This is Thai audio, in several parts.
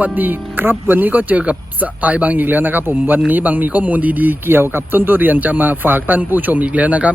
วัสดีครับวันนี้ก็เจอกับสไตล์บางอีกแล้วนะครับ ผมวันนี้บางมีข้อมูลดีๆเกี่ยวกับต้นทุเรียนจะมาฝากท่านผู้ชมอีกแล้วนะครับ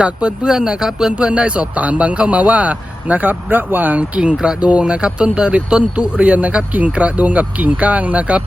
จากเพื่อนๆนะครับ เพื่อนๆได้สอบถามบางเข้ามาว่านะครับระหว่างกิ่งกระโดงนะครับ ต้นตะริต้นทุเรียนนะครับ กิ่งกระโดงกับกิ่งก้างนะครับ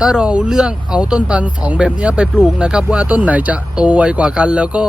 ถ้าเราเลือกเอาต้นพันธุ์สองแบบเนี้ยไปปลูกนะครับ ว่าต้นไหนจะโตไวกว่ากัน แล้วก็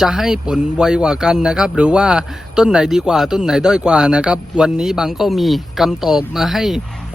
จะให้ผลไวกว่ากันนะครับ หรือว่าต้นไหนดีกว่าต้นไหนด้อยกว่านะครับ วันนี้บางก็มีคำตอบมาให้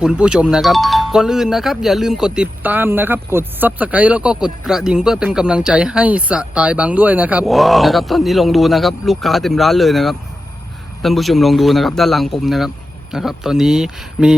คุณผู้ชมนะครับก่อนอื่นนะครับ อย่าลืมกดติดตามนะครับ กดซับสไครต์แล้วก็กดกระดิ่งเพื่อเป็นกำลังใจให้สไตล์บางด้วยนะครับนะครับตอนนี้ลองดูนะครับ ลูกค้าเต็มร้านเลยนะครับท่านผู้ชมลองดูนะครับ ด้านหลังผมนะครับ นะครับ ตอนนี้มี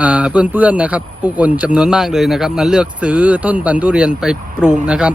อ่าเพื่อนๆนะครับ ผู้คนจำนวนมากเลยนะครับ มาเลือกซื้อต้นพันธุ์ทุเรียนไปปลูกนะครับ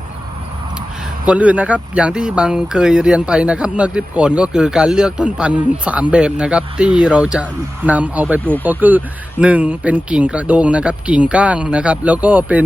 ก่อนอื่นนะครับอย่างที่บางเคยเรียนไปนะครับ เมื่อคลิปก่อนก็คือการเลือกต้นพันธุ์สามแบบนะครับ ที่เราจะนำเอาไปปลูกก็คือหนึ่งเป็นกิ่งกระโดงนะครับ กิ่งก้างนะครับ แล้วก็เป็น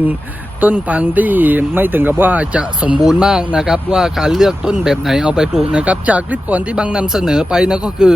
ต้นพันธุ์ที่ไม่ถึงกับว่าจะสมบูรณ์มากนะครับ ว่าการเลือกต้นแบบไหนเอาไปปลูกนะครับ จากคลิปก่อนที่บางนำเสนอไปนะก็คือ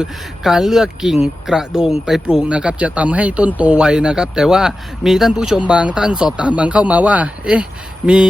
การเลือกกิ่งกระโดงไปปลูกนะครับ จะทำให้ต้นโตไวนะครับ แต่ว่ามีท่านผู้ชมบางท่านสอบถามบางเข้ามาว่า เอ๊ะมี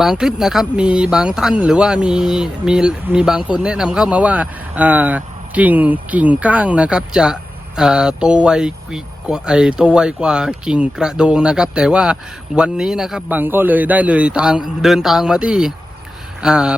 บางคลิปนะครับ มีบางท่านหรือว่ามีมีมีบางคนแนะนำเข้ามาว่าอ่ากิ่งกิ่งก้างนะครับจะ โตไวกว่าไอโตไวกว่ากิ่งกระโดงนะครับ แต่ว่าวันนี้นะครับบางก็เลยได้เลยทางเดินทางมาที่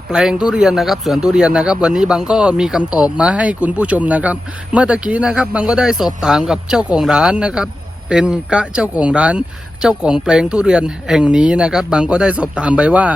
แปลงทุเรียนนะครับสวนทุเรียนนะครับ วันนี้บางก็มีคำตอบมาให้คุณผู้ชมนะครับ เมื่อตะกี้นะครับบางก็ได้สอบถามกับเจ้าของร้านนะครับ เป็นกะเจ้าของร้านเจ้าของแปลงทุเรียนแห่งนี้นะครับ บางก็ได้สอบถามไปว่า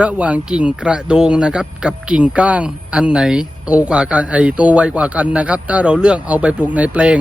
ระหว่างกิ่งกระโดงนะครับ กับกิ่งก้างอันไหนโตกว่ากันไอโตไวกว่ากันนะครับ ถ้าเราเลือกเอาไปปลูกในแปลง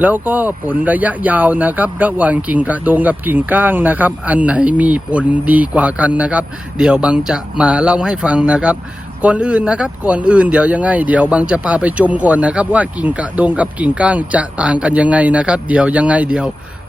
แล้วก็ผลระยะยาวนะครับ ระหว่างกิ่งกระโดงกับกิ่งก้างนะครับ อันไหนมีผลดีกว่ากันนะครับ เดี๋ยวบางจะมาเล่าให้ฟังนะครับ ก่อนอื่นนะครับก่อนอื่นเดี๋ยวยังไง เดี๋ยวบางจะพาไปชมก่อนนะครับ ว่ากิ่งกระโดงกับกิ่งก้างจะต่างกันยังไงนะครับ เดี๋ยวยังไงเดี๋ยว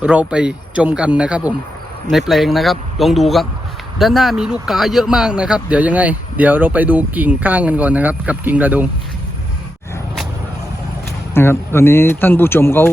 เราไปชมกันนะครับผมในแปลงนะครับลองดูครับ ด้านหน้ามีลูกค้าเยอะมากนะครับ เดี๋ยวยังไง เดี๋ยวเราไปดูกิ่งข้างกันก่อนนะครับ กับกิ่งกระโดงนะครับตอนนี้ท่านผู้ชมเขา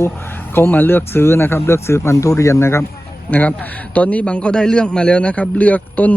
เขามาเลือกซื้อนะครับ เลือกซื้อพันธุเรียนนะครับนะครับ ตอนนี้บางก็ได้เลือกมาแล้วนะครับ เลือกต้น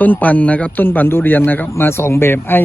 ต้นปันนะครับต้นปันทุเรียนนะครับมาสองแบบให้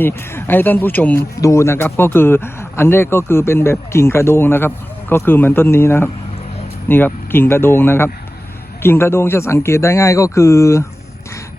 ให้ท่านผู้ชมดูนะครับ ก็คืออันแรกก็คือเป็นแบบกิ่งกระโดงนะครับ ก็คือเหมือนต้นนี้นะครับ นี่ครับกิ่งกระโดงนะครับ กิ่งกระโดงจะสังเกตได้ง่ายก็คือ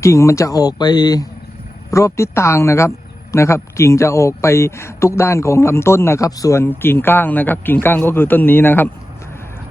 กิ่งมันจะออกไปรอบทิศทางนะครับนะครับ กิ่งจะออกไปทุกด้านของลำต้นนะครับ ส่วนกิ่งก้างนะครับ กิ่งก้างก็คือต้นนี้นะครับ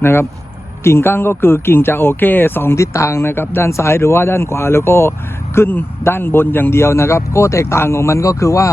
นะครับ กิ่งก้างก็คือกิ่งจะโอเคสองทิศทางนะครับ ด้านซ้ายหรือว่าด้านขวาแล้วก็ขึ้นด้านบนอย่างเดียวนะครับ ก็แตกต่างของมันก็คือว่า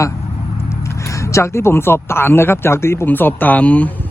จากที่ผมสอบถามนะครับ จากที่ผมสอบถาม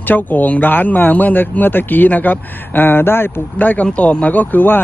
เจ้าของร้านมาเมื่อเมื่อตะกี้นะครับได้ปุได้คำตอบมาก็คือว่า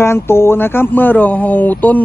การโตนะครับเมื่อเราเอาต้น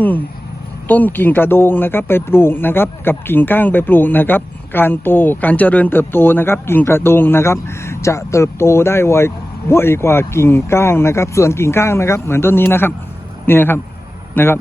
ต้นกิ่งกระโดงนะครับไปปลูกนะครับ กับกิ่งก้างไปปลูกนะครับ การโตการเจริญเติบโตนะครับ กิ่งกระโดงนะครับ จะเติบโตได้ไว ไวกว่ากิ่งก้างนะครับ ส่วนกิ่งก้างนะครับ เหมือนต้นนี้นะครับนี่นะครับนะครับ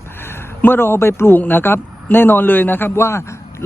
เมื่อเราเอาไปปลูกนะครับ แน่นอนเลยนะครับว่า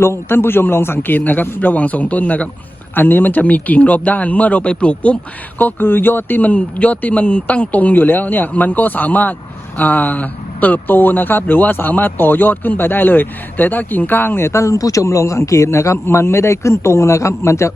ลงท่านผู้ชมลองสังเกตนะครับ ระหว่างสองต้นนะครับ อันนี้มันจะมีกิ่งรอบด้าน เมื่อเราไปปลูกปุ๊บก็คือยอดที่มันยอดที่มันตั้งตรงอยู่แล้วเนี่ยมันก็สามารถอ่าเติบโตนะครับ หรือว่าสามารถต่อยอดขึ้นไปได้เลย แต่ถ้ากิ่งก้างเนี่ยท่านผู้ชมลองสังเกตนะครับ มันไม่ได้ขึ้นตรงนะครับ มันจะ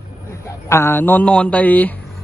อ่านอนนอนไป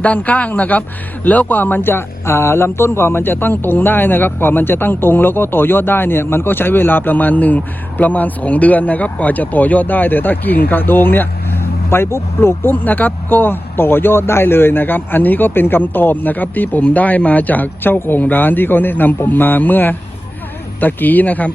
ด้านข้างนะครับ แล้วกว่ามันจะอ่าลำต้นกว่ามันจะตั้งตรงได้นะครับ กว่ามันจะตั้งตรงแล้วก็ต่อยอดได้เนี่ยมันก็ใช้เวลาประมาณหนึ่งประมาณ 2 เดือนนะครับ กว่าจะต่อยอดได้ แต่ถ้ากิ่งกระโดงเนี่ยไปปุ๊บปลูกปุ๊บนะครับ ก็ต่อยอดได้เลยนะครับ อันนี้ก็เป็นคำตอบนะครับที่ผมได้มาจากเจ้าของร้านที่เขาแนะนำผมมาเมื่อตะกี้นะครับ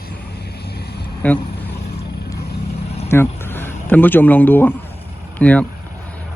ครับครับท่านผู้ชมลองดูนี่ครับ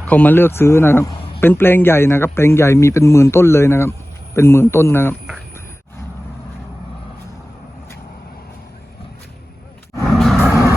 เขามาเลือกซื้อนะครับ เป็นแปลงใหญ่นะครับ แปลงใหญ่มีเป็นหมื่นต้นเลยนะครับ เป็นหมื่นต้นนะครับ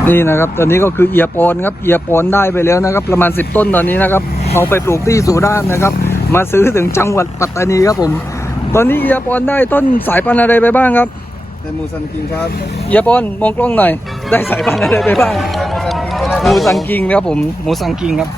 นี่นะครับตอนนี้ก็คือเอียปอนครับเอียปอนได้ไปแล้วนะครับ ประมาณ 10 ต้นตอนนี้นะครับเอาไปปลูกที่สุราษฎร์นะครับ มาซื้อถึงจังหวัดปัตตานีครับผม ตอนนี้เอียปอนได้ต้นสายพันธุ์อะไรไปบ้างครับเป็นมูซันกิงครับเอียปอนมองกล้องหน่อยได้สายพันธุ์อะไรไปบ้างมูซังกิงนะครับผมมูซังกิงครับ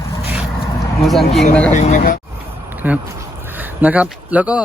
มูซังกิงนะครับกิงนะครับนะครับ แล้วก็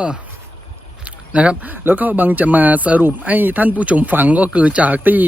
นะครับ แล้วก็บางจะมาสรุปให้ท่านผู้ชมฟังก็คือจากที่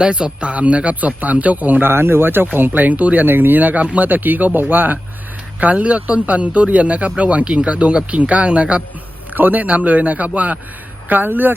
ได้สอบถามนะครับ สอบถามเจ้าของร้านหรือว่าเจ้าของแปลงทุเรียนแห่งนี้นะครับ เมื่อตะกี้ก็บอกว่าการเลือกต้นพันธุ์ทุเรียนนะครับ ระหว่างกิ่งกระโดงกับกิ่งก้างนะครับเขาแนะนำเลยนะครับว่าการเลือก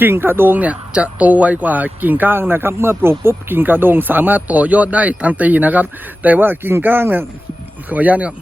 กิ่งกระโดงเนี่ยจะโตไวกว่ากิ่งก้างนะครับ เมื่อปลูกปุ๊บกิ่งกระโดงสามารถต่อยอดได้ทันทีนะครับ แต่ว่ากิ่งก้างเนี่ย ขออนุญาตครับ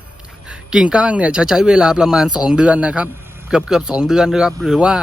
กิ่งก้างเนี่ยจะใช้เวลาประมาณ 2 เดือนนะครับ เกือบเกือบสองเดือนนะครับหรือว่า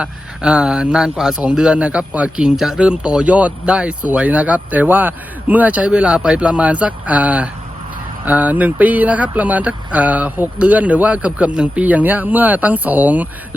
านานกว่า 2 เดือนนะครับ กว่ากิ่งจะเริ่มต่อยอดได้สวยนะครับ แต่ว่าเมื่อใช้เวลาไปประมาณสักหนึ่งปีนะครับประมาณสักหกเดือนหรือว่าเกือบเกือบหนึ่งปีอย่างเนี้ยเมื่อตั้งสอง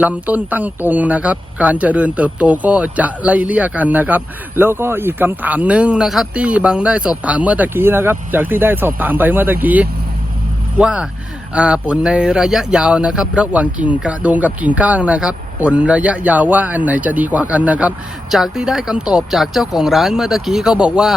ลำต้นตั้งตรงนะครับ การเจริญเติบโตก็จะไล่เลี่ยกันนะครับ แล้วก็อีกคำถามหนึ่งนะครับ ที่บางได้สอบถามเมื่อตะกี้นะครับ จากที่ได้สอบถามไปเมื่อตะกี้ ว่าผลในระยะยาวนะครับ ระหว่างกิ่งกระโดงกับกิ่งก้างนะครับผลระยะยาวว่าอันไหนจะดีกว่ากันนะครับ จากที่ได้คำตอบจากเจ้าของร้านเมื่อตะกี้เขาบอกว่า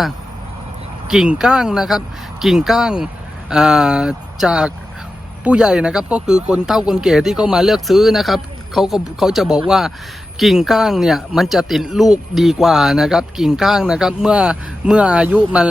กิ่งก้างนะครับ กิ่งก้างาจากผู้ใหญ่นะครับ ก็คือคนเฒ่าคนแก่ที่เขามาเลือกซื้อนะครับเขาก็เขาจะบอกว่ากิ่งก้างเนี่ยมันจะติดลูกดีกว่านะครับ กิ่งก้างนะครับเมื่อเมื่ออายุมัน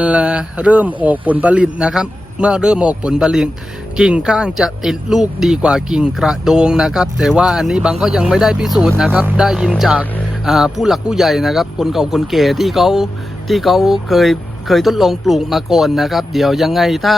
เริ่มออกผลผลิตนะครับ เมื่อเริ่มออกผลผลิต กิ่งก้างจะติดลูกดีกว่ากิ่งกระโดงนะครับ แต่ว่าอันนี้บางก็ยังไม่ได้พิสูจน์นะครับ ได้ยินจากผู้หลักผู้ใหญ่นะครับ คนเก่าคนแก่ที่เขาที่เขาเคยเคยทดลองปลูกมาก่อนนะครับ เดี๋ยวยังไงถ้า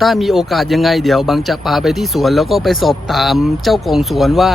ถ้ามีโอกาสยังไง เดี๋ยวบางจะพาไปที่สวน แล้วก็ไปสอบถามเจ้าของสวนว่า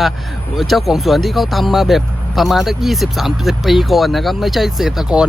เจ้าของสวนที่เขาทำมาแบบ ประมาณสักยี่สิบสามสิบปีก่อนนะครับ ไม่ใช่เกษตรกร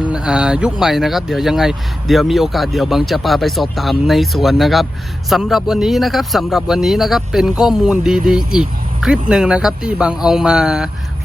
ยุคใหม่นะครับ เดี๋ยวยังไงเดี๋ยวมีโอกาสเดี๋ยวบางจะพาไปสอบถามในสวนนะครับสำหรับวันนี้นะครับสำหรับวันนี้นะครับเป็นข้อมูลดีๆ อีกคลิปหนึ่งนะครับ ที่บางเอามา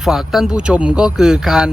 ฝากท่านผู้ชมก็คือการ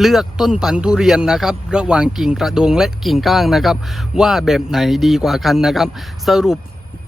เลือกต้นพันธุ์ทุเรียนนะครับ ระหว่างกิ่งกระโดงและกิ่งก้างนะครับ ว่าแบบไหนดีกว่ากันนะครับ สรุป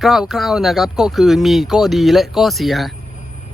คร่าวๆนะครับก็คือมีข้อดีและข้อเสีย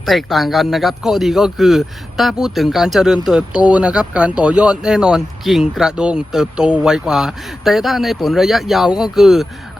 แตกต่างกันนะครับ ข้อดีก็คือ ถ้าพูดถึงการเจริญเติบโตนะครับ การต่อยอดแน่นอนกิ่งกระโดงเติบโตไวกว่า แต่ถ้าในผลระยะยาวก็คือ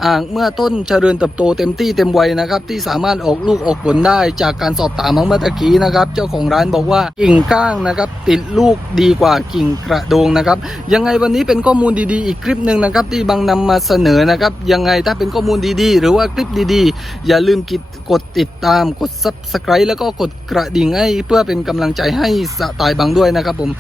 อ่าเมื่อต้นเจริญเติบโตเต็มที่เต็มวัยนะครับ ที่สามารถออกลูกออกผลได้จากการสอบถามของเมื่อตะกี้นะครับ เจ้าของร้านบอกว่ากิ่งก้างนะครับ ติดลูกดีกว่ากิ่งกระโดงนะครับ ยังไงวันนี้เป็นข้อมูลดีๆ อีกคลิปหนึ่งนะครับ ที่บางนำมาเสนอนะครับ ยังไงถ้าเป็นข้อมูลดีๆ หรือว่าคลิปดีๆ อย่าลืมกดกดติดตามกด subscribe แล้วก็กดกระดิ่งให้เพื่อเป็นกำลังใจให้สไตล์บางด้วยนะครับ ผม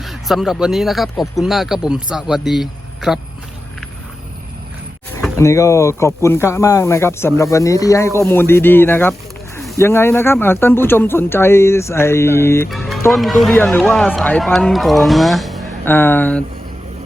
สำหรับวันนี้นะครับขอบคุณมากครับผมสวัสดีครับ อันนี้ก็ขอบคุณค่ามากนะครับสำหรับวันนี้ที่ให้ข้อมูลดีๆนะครับ ยังไงนะครับหากท่านผู้ชมสนใจใส่ต้นทุเรียนหรือว่าสายพันธุ์ของอ่า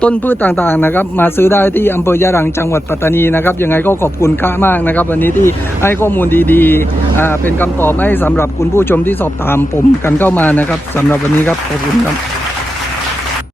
ต้นพืชต่างๆนะครับ มาซื้อได้ที่อำเภอยะรังจังหวัดปัตตานีนะครับ ยังไงก็ขอบคุณค่ามากนะครับ วันนี้ที่ให้ข้อมูลดีๆเป็นคำตอบให้สำหรับคุณผู้ชมที่สอบถามผมกันเข้ามานะครับสำหรับวันนี้ครับขอบคุณครับ